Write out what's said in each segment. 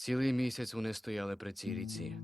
Цілий місяць вони стояли при цій ріці.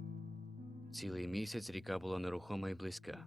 Цілий місяць ріка була нерухома і близька.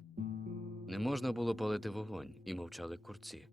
Не можна було палити вогонь, і мовчали курці.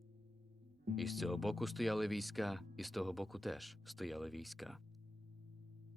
І з цього боку стояли війська, і з того боку теж стояли війська.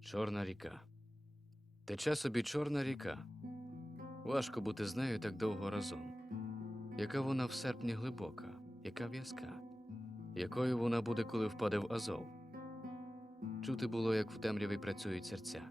Чорна ріка. Тече собі чорна ріка. Важко бути з нею так довго разом. Яка вона в серпні глибока, яка в'язка, якою вона буде, коли впаде в Азов. Чути було, як в темряві працюють серця.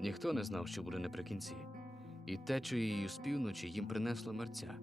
Ніхто не знав, що буде наприкінці, і течу її з півночі їм принесло мерця,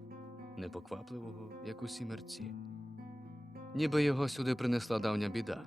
непоквапливого, як усі мерці. Ніби його сюди принесла давня біда,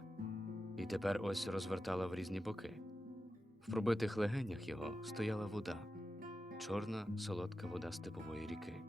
і тепер ось розвертала в різні боки. В пробитих легенях його стояла вода, чорна солодка вода степової ріки.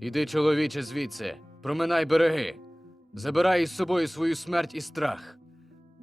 Іди, чоловіче, звідси, проминай береги, забирай із собою свою смерть і страх.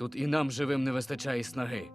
Тут і нам живим не вистачає снаги.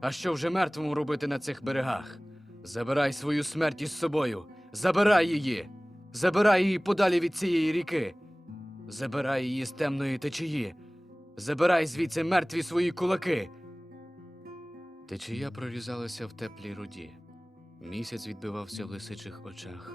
А що вже мертвому робити на цих берегах? Забирай свою смерть із собою, забирай її, забирай її подалі від цієї ріки, забирай її з темної течії, забирай звідси мертві свої кулаки. Течія прорізалася в теплій руді. Місяць відбивався в лисичих очах,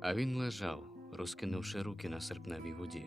а він лежав, розкинувши руки на серпневій воді,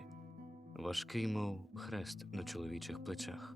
важкий, мов хрест на чоловічих плечах.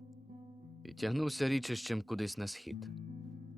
І тягнувся річищем кудись на схід,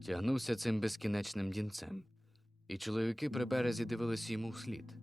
тягнувся цим безкінечним дінцем, і чоловіки при березі дивились йому вслід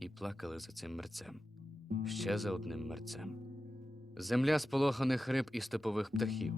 і плакали за цим мерцем, ще за одним мерцем. Земля сполоханих риб і степових птахів,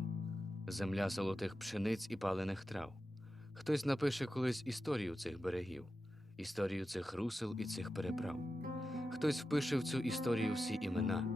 земля золотих пшениць і палених трав. Хтось напише колись історію цих берегів, історію цих русел і цих переправ. Хтось впише в цю історію всі імена,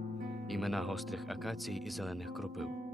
імена гострих акацій і зелених кропив.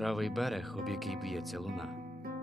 Правий берег, об який б'ється луна,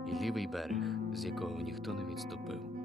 і лівий берег, з якого ніхто не відступив.